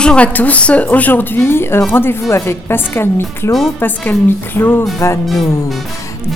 Bonjour à tous. Aujourd'hui, euh, rendez-vous avec Pascal Miclot. Pascal Miclot va nous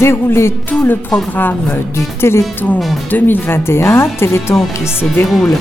dérouler tout le programme du Téléthon 2021. Téléthon qui se déroule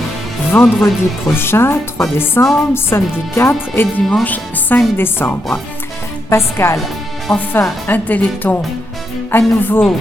vendredi prochain, 3 décembre, samedi 4 et dimanche 5 décembre. Pascal, enfin un Téléthon à nouveau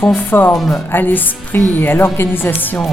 conforme à l'esprit et à l'organisation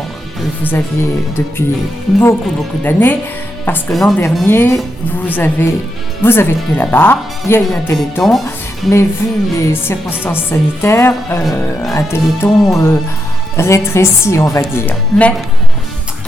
vous aviez depuis beaucoup, beaucoup d'années, parce que l'an dernier, vous avez, vous avez tenu la barre, il y a eu un téléthon, mais vu les circonstances sanitaires, euh, un téléthon euh, rétréci, on va dire. Mais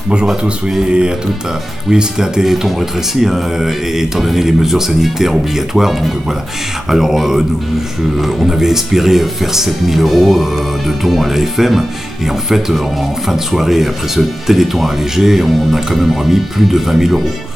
Bonjour à tous, oui, et à toutes. Oui, c'était un téléthon rétréci, hein, étant donné les mesures sanitaires obligatoires. Donc voilà. Alors, euh, on avait espéré faire 7000 euros euh, de dons à la FM, et en fait, en fin de soirée, après ce téléthon allégé, on a quand même remis plus de 20 000 euros.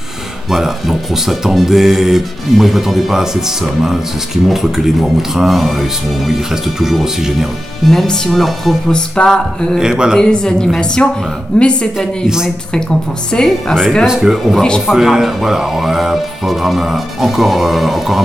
Voilà, donc on s'attendait, moi je m'attendais pas à cette somme, hein. c'est ce qui montre que les Noirmoutrins, euh, ils, sont, ils restent toujours aussi généreux. même si on leur propose pas euh, voilà. des animations, Voilà. mais cette année ils Ils- vont être récompensés parce Ouais, que, parce que on va refaire programme. voilà un programme euh, encore euh, encore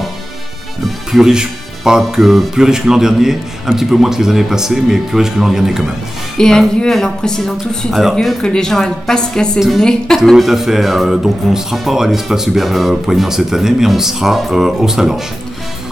un, plus riche pas que plus riche que l'an dernier un petit peu moins que les années passées mais plus riche que l'an dernier quand même Et un lieu, alors précisons tout de suite Alors- un lieu que les gens n'aillent pas se casser le nez. tout à fait euh, donc on ne sera pas à l'espace Hubert euh, Poignant cette année mais on sera euh, au Salorge.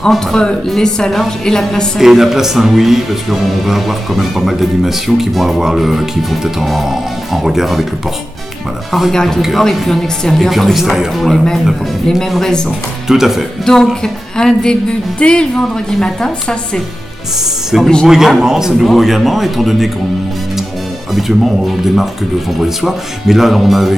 Entre les Salorges et la place Saint- et la place Saint-Louis parce qu'on va avoir quand même pas mal d'animations qui vont avoir le qui vont être en, en regard avec le port. Voilà. En regard avec Donc, le port et puis en extérieur, et puis en extérieur, pour voilà, les, mêmes, les mêmes raisons. tout à fait. Donc un début dès le vendredi matin, ça c'est C'est nouveau également, c'est nouveau. également, étant donné qu'on on- habituellement on démarre que le vendredi soir, mais là on avait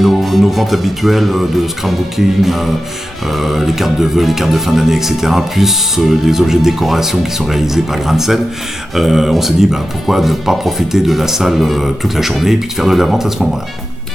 nos, nos ventes habituelles de scrapbooking, euh, euh, les cartes de vœux, les cartes de fin d'année, etc., plus euh, les objets de décoration qui sont réalisés par Grain de Sel. On s'est dit ben, pourquoi ne pas profiter de la salle toute la journée et puis de faire de la vente à ce moment-là.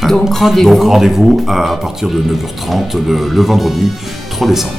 Hein. donc rendez-vous. À partir de 9h30 le, le vendredi 3 décembre.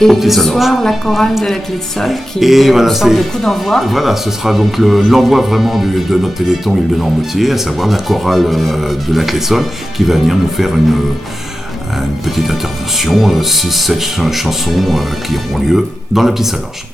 Et au le soir, la chorale de la clé de sol qui Et est voilà, une sorte de coup d'envoi. Voilà, ce sera donc le- l'envoi vraiment du- de notre téléthon Île de Normoutier, à savoir la chorale euh, de la Clé-Sol, qui va venir nous faire une, euh, une petite intervention, 6-7 chansons euh, qui auront lieu dans la petite Salorge.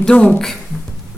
Donc,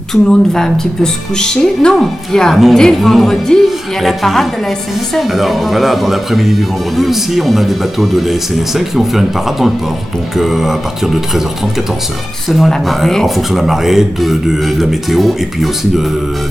tout le monde va un petit peu se coucher. Non, il y a Ah non, dès le vendredi, il y a Et la puis- parade de la SNSM. Alors voilà, dans l'après-midi du vendredi aussi, on a des bateaux de la SNSL qui vont faire une parade dans le port, donc euh, à partir de 13h30, 14h. Selon la marée. en fonction de la marée, de, de- de la météo et puis aussi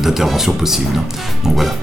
d'interventions possibles. hein. Donc voilà.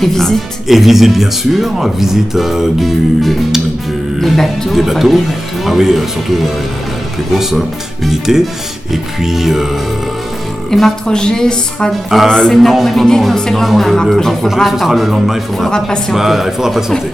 Et visite. Et visite bien sûr, visite euh, du, du- Des bateaux, des enfin, bateaux. des bateaux. Ah oui, euh, surtout la, la plus grosse hein, unité. Et puis. euh, Et Marc Roger sera ah, c'est non, non, non, c'est le lendemain, Roger. Roger, ce sera le lendemain, il faudra, Faudra patienter. Voilà, il faudra patienter.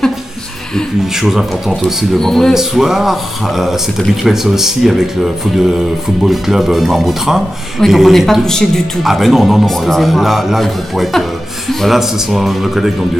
Et puis, chose importante aussi le vendredi Le- soir, euh, c'est habituel ça aussi avec le foot- de- football club Noirmoutrin. Oui, donc Et on n'est pas de- couché du tout. Ah ben non, non, non, là, là, là, ils vont pouvoir être... euh, voilà, ce sont nos collègues donc, du,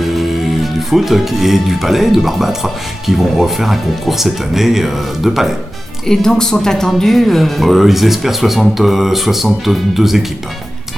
du foot et du palais, de Barbâtre, qui vont refaire un concours cette année euh, de palais. Et donc sont attendus. euh, Euh, ils espèrent 60, euh, 62 équipes.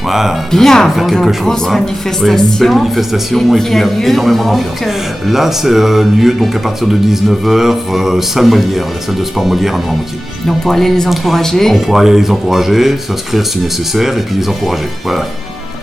Voilà, Bien, ça va faire quelque chose. grosse hein. manifestation. Une belle manifestation et, et puis a il y a lieu, énormément d'ambiance. euh, Là, c'est euh, lieu donc à partir de 19h, salle Molière, la salle de sport Molière à Noirmoutier. Donc pour aller les encourager. On pourra aller les encourager, s'inscrire si nécessaire et puis les encourager. Voilà.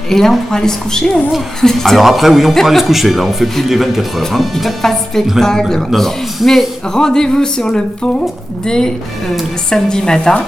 Et là, on pourra aller se coucher alors. Alors après, oui, on pourra aller se coucher. Là, on fait plus les 24 heures. hein. Il n'y a pas de spectacle. non, non. Mais rendez-vous sur le pont dès euh, samedi matin.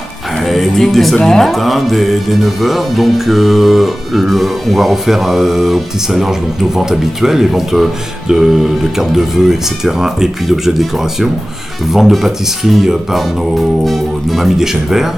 Eh oui, Dès dès samedi 9 heures. matin, dès, 9h. Donc, euh, le- on va refaire euh, au petit Salorge donc, nos ventes habituelles, les ventes de, de cartes de vœux, etc. Et puis d'objets de décoration. Vente de pâtisserie par nos, nos mamies des chênes verts.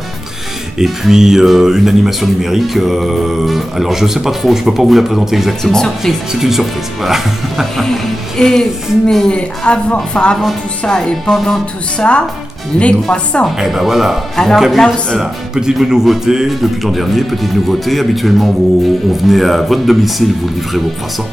Et puis euh, une animation numérique. euh, alors, je ne sais pas trop, je ne peux pas vous la présenter exactement. C'est une surprise. C'est une surprise, voilà. Et, mais avant, enfin, avant tout ça et pendant tout ça, les Nous- croissants. Eh ben voilà. Alors, Donc, là aussi. voilà. Petite nouveauté depuis l'an dernier, petite nouveauté. Habituellement, vous, on venait à votre domicile, vous livrez vos croissants.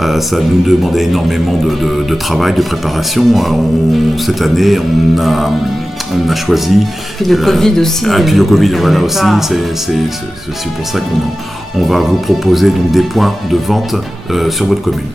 Euh, ça nous demandait énormément de, de- de travail, de préparation. On- cette année, on a, on a choisi. Puis le Covid aussi. Ah, puis le Covid, voilà aussi. C'est aussi pour ça qu'on on va vous proposer donc des points de vente sur votre commune.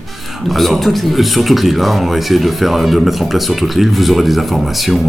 Alors, sur toute l'île. Sur toute l'île, hein, on va essayer de faire, de mettre en place sur toute l'île. Vous aurez des informations.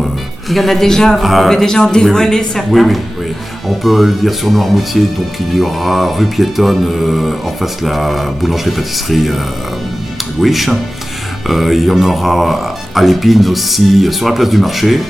il y en a déjà. Vous pouvez déjà en dévoiler certains. Oui, oui, oui. On peut le dire sur Noirmoutier. Donc il y aura rue piétonne en face de la boulangerie-pâtisserie Wish. il y en aura à l'épine aussi sur la place du marché.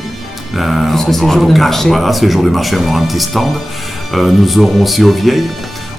Euh, Parce que c'est jour de marché. Voilà, c'est jour de marché, on aura un petit stand. Euh, nous aurons aussi au Vieilles.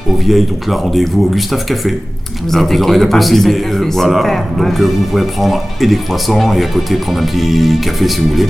Au Vieilles, donc là, rendez-vous au Gustave Café. Vous, euh, vous aurez la possibilité. voilà, donc vous pourrez prendre et des croissants et à côté prendre un petit café si vous voulez.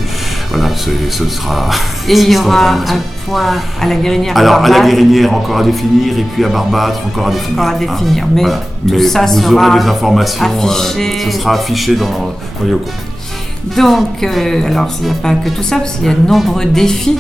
Voilà, ce sera. Et il y aura un point à la Guérinière. Alors à la Guérinière encore à définir et puis à Barbâtre encore à définir. Encore à définir, mais, mais ça vous aurez des informations. Affiché... ce sera affiché dans, dans les locaux. Donc, euh, alors il n'y a pas que tout ça, parce qu'il y a de nombreux défis.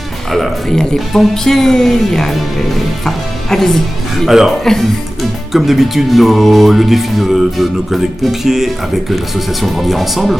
Il y a les pompiers, il y a les... Enfin, allez-y. Alors, comme d'habitude, le défi de, nos collègues pompiers avec l'association Grandir Ensemble.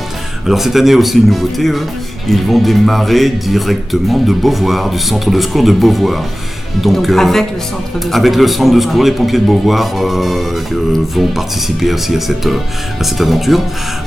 Alors cette année aussi une nouveauté, eux, ils vont démarrer directement de Beauvoir, du centre de secours de Beauvoir. Donc, euh, avec le centre de secours. Avec le centre de secours, les pompiers de Beauvoir euh, vont participer aussi à cette, à cette aventure.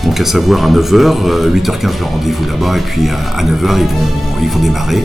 Donc à savoir à 9h, 8h15 le rendez-vous là-bas, et puis à, 9h ils vont, ils vont démarrer.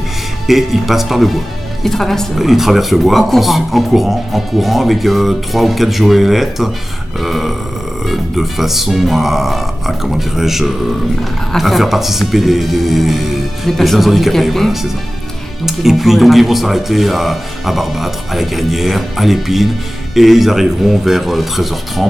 Et ils passent par le bois. Ils traversent le bois. Ils traversent le bois en courant, en, courant, en courant avec euh, trois ou quatre joëlettes. de façon à, comment dirais-je, à, faire, participer des, des, jeunes handicapés. Voilà, c'est ça et puis donc ils vont s'arrêter à, à, Barbâtre, à la Grinière, à l'Épine, et ils arriveront vers 13h30 euh,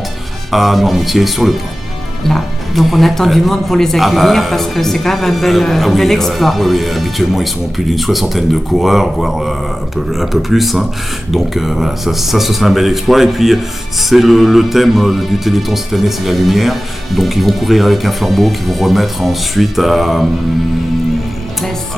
à Noirmoutier sur le pont. Là. Donc on attend du monde pour les ah accueillir bah, parce que c'est quand même un bel, ah bel exploit. oui, habituellement ils sont plus d'une soixantaine de coureurs, voire euh, un, peu, un peu plus. Hein. Donc euh, voilà, ça, ça, ce sera un bel exploit. Et puis c'est le, thème du Téléthon cette année, c'est la lumière. Donc ils vont courir avec un flambeau qu'ils vont remettre ensuite à... Hum,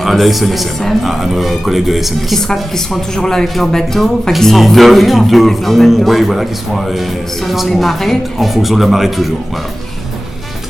à la SNSM, à, nos collègues de la SNSM. Qui, sera, qui seront toujours là avec leur bateau, enfin qui, qui, sont de, qui devront, oui, voilà, qui seront, selon les marées. En fonction de la marée toujours, voilà.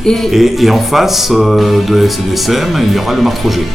Et, et, en face euh, de la SNSM, il y aura le Martroger.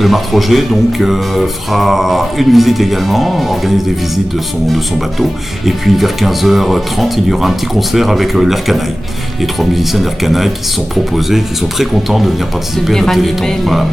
Le Martroger donc euh, fera une visite également, organise des visites de son, de son bateau, et puis vers 15h30 il y aura un petit concert avec euh, l'Air Canaille. Les trois musiciens de l'Air Canaille qui se sont proposés, qui sont très contents de venir participer à notre téléthon. Voilà.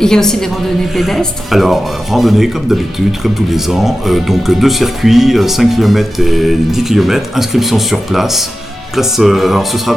Il y a aussi des randonnées pédestres Alors, euh, randonnées comme d'habitude, comme tous les ans. Euh, donc deux circuits, 5 euh, km et 10 km, inscription sur place. place alors ce sera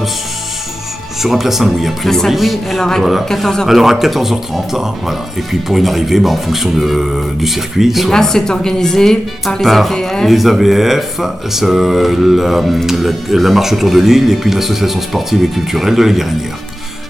sur un place Saint-Louis, a priori. Saint-Louis, alors à 14h30. Alors à 14h30, hein, voilà. Et puis pour une arrivée, bah, en fonction de, du circuit. Et là, c'est organisé par les AVF Les AVF, la, la, marche autour de l'île et puis l'association sportive et culturelle de la Guérinière.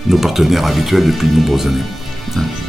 Nos partenaires habituels depuis de nombreuses années.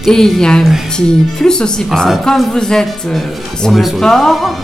Et il y a un petit plus aussi, parce que ah. comme vous êtes euh, sur le port,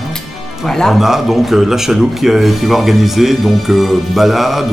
voilà. On a donc euh, la chaloupe qui, euh, qui, va organiser donc balades,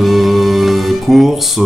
courses,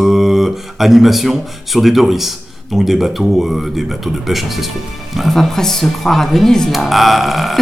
animations sur des doris donc des bateaux, des bateaux de pêche ancestraux. On va presque se croire à Venise là. Ah,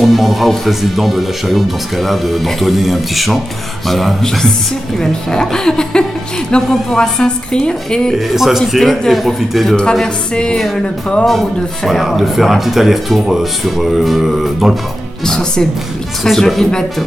on demandera au président de la chaloupe dans ce cas-là d'entonner un petit chant. Voilà. Je suis sûr qu'il va le faire. Donc on pourra s'inscrire et, profiter, de, traverser euh, le port ou de faire, de faire un petit aller-retour euh, sur, euh, dans le port. Sur ces très jolis bateaux.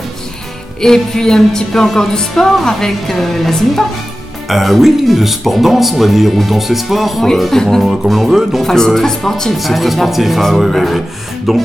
Et puis un petit peu encore du sport avec la Zimba. Euh, oui, sport danse, on va dire, ou danse et sport, euh, comme, l'on veut. Donc, c'est euh, très sportif. C'est hein, très sportif, ah, oui, oui, oui. Donc,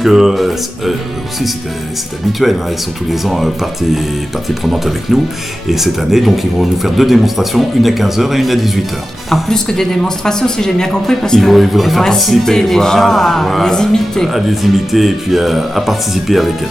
aussi, c'est habituel, hein, ils sont tous les ans partie, partie prenante avec nous. Et cette année, donc, ils vont nous faire deux démonstrations, une à 15h et une à 18h. Alors, plus que des démonstrations, si j'ai bien compris, parce qu'ils vont, faire participer les gens à les imiter. À les imiter et puis à, à participer avec elles.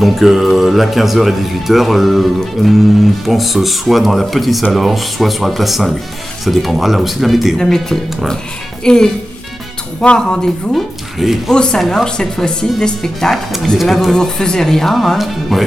Donc euh, là, 15h et 18h, euh, on pense soit dans la Petite Salorge, soit sur la place Saint-Louis. Ça dépendra là aussi de la météo. La météo. Et trois rendez-vous au Salorge cette fois-ci, des spectacles, parce que là vous ne vous refaisez rien. Hein. Oui.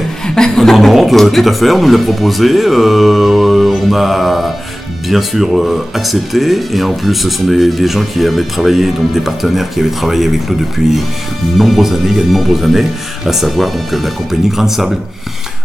non, non, tout à fait, on nous l'a proposé. Euh, on a bien sûr euh, accepté et en plus ce sont des, gens qui avaient travaillé, donc des partenaires qui avaient travaillé avec nous depuis de nombreuses années, il y a de nombreuses années, à savoir donc la compagnie Grain de Sable.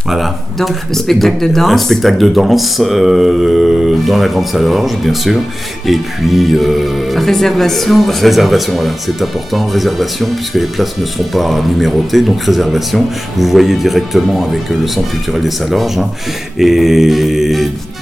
Voilà. Donc, spectacle de danse. Un spectacle de danse euh, dans la grande salle Orge, bien sûr. Et puis. Euh, réservation. réservation, voilà, c'est important. Réservation, puisque les places ne seront pas numérotées. Donc, réservation. Vous voyez directement avec le centre culturel des salles Orge. Hein. et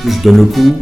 je donne le coup.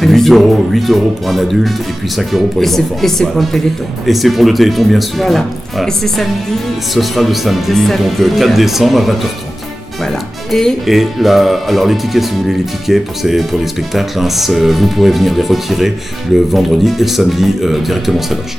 8 euros, 8 euros pour un adulte et puis 5 euros pour les enfants. Et c'est pour le Téléthon. Et c'est pour le Téléthon, bien sûr. Voilà. Et c'est samedi Ce sera le samedi, donc 4 décembre à 20h30. Voilà. Et, et là, alors les tickets, si vous voulez les tickets pour, ces, pour les spectacles, hein, vous pourrez venir les retirer le vendredi et le samedi euh, directement à Saloche.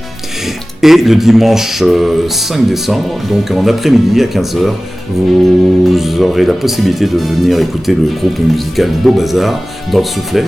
Et le dimanche 5 euh, décembre, donc en après-midi à 15h, vous aurez la possibilité de venir écouter le groupe musical Beau Bazar dans le soufflet.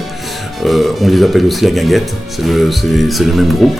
Euh, on les appelle aussi la guinguette, c'est le, le, même groupe.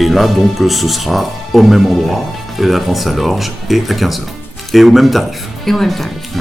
Et là, donc, ce sera au même endroit, et la France à l'Orge, et à 15h. Et au même tarif. Et au même tarif.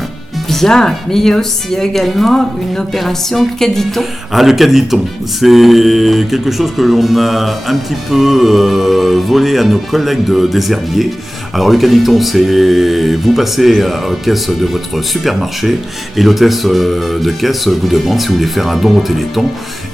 Bien, mais il y a aussi également une opération caditon. Ah, le caditon, c'est quelque chose que l'on a un petit peu euh, volé à nos collègues des herbiers. Alors le caditon, c'est vous passez à la caisse de votre supermarché et l'hôtesse euh, de caisse vous demande si vous voulez faire un don au Téléthon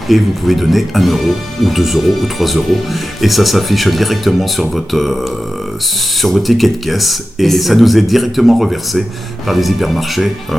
et vous pouvez donner 1 euro ou 2 euros ou 3 euros et ça s'affiche directement sur votre, euh, sur votre ticket de caisse et, ça nous est directement reversé par les hypermarchés euh,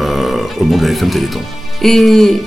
au nom de la FM Téléthon. Et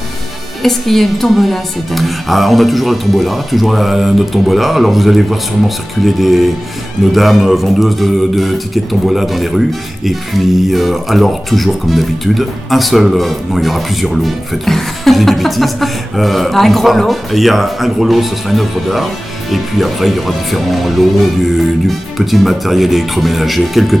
est-ce qu'il y a une tombola cette année ah, On a toujours la tombola, toujours notre tombola. Alors vous allez voir sûrement circuler des, nos dames vendeuses de, tickets de tombola dans les rues. Et puis, euh, alors toujours comme d'habitude, un seul, euh, non il y aura plusieurs lots en fait, j'ai des bêtises. un gros lot Il y a un gros lot, ce sera une œuvre d'art. Et puis après, il y aura différents lots, du, petit matériel électroménager, quelques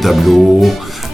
tableaux,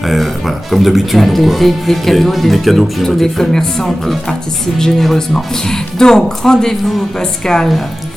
euh, voilà, comme d'habitude. Des, des, cadeaux, des, cadeaux qui tous ont les commerçants qui participent généreusement. Donc, rendez-vous, Pascal,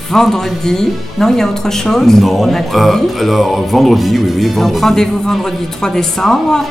vendredi. Non, il y a autre chose Non, euh, alors vendredi, oui, oui, vendredi. Donc, rendez-vous vendredi 3 décembre.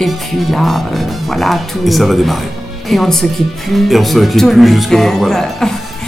Et puis là, euh, voilà, tout. Et ça va démarrer. Et on ne se quitte plus. Et on se quitte plus jusqu'au. Voilà.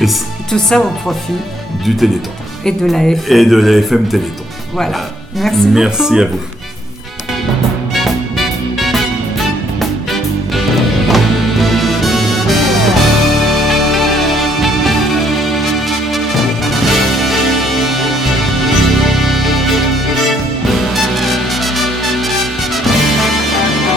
tout ça au profit du Téléthon. Et de la FM. Et de la FM Téléthon. Voilà. Merci, Merci à vous.